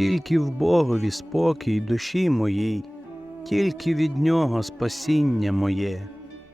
тільки в Богові спокій душі моїй, тільки від Нього спасіння моє,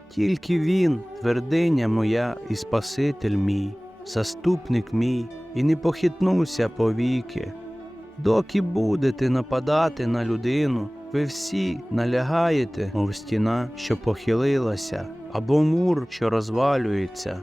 тільки Він твердиня моя і Спаситель мій, заступник мій, і не похитнуся повіки. Доки будете нападати на людину, ви всі налягаєте, мов стіна, що похилилася, або мур, що розвалюється.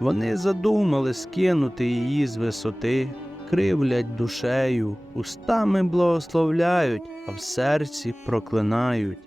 Вони задумали скинути її з висоти, кривлять душею, устами благословляють, а в серці проклинають.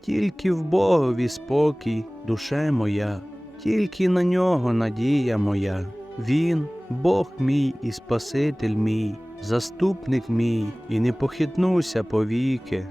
Тільки в Богові спокій, душе моя, тільки на нього надія моя. Він, Бог мій і Спаситель мій, заступник мій, і не похитнуся повіки.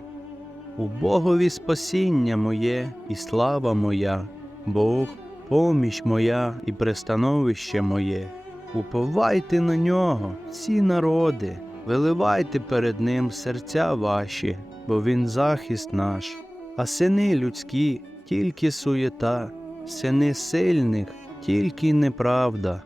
У Богові спасіння моє і слава моя, Бог, поміч моя і пристановище моє. Уповайте на нього, всі народи, виливайте перед ним серця ваші, бо він захист наш, а сини людські тільки суєта, сини сильних тільки неправда.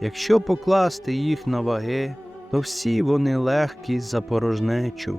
Якщо покласти їх на ваги, то всі вони легкі за порожнечу.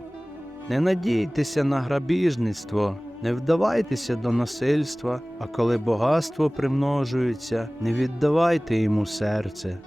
Не надійтеся на грабіжництво, не вдавайтеся до насильства, а коли багатство примножується, не віддавайте йому серце.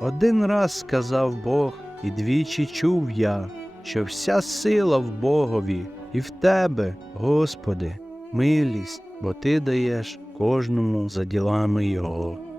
Один раз сказав Бог, і двічі чув я, що вся сила в Богові, і в тебе, Господи, милість, бо Ти даєш кожному за ділами Його.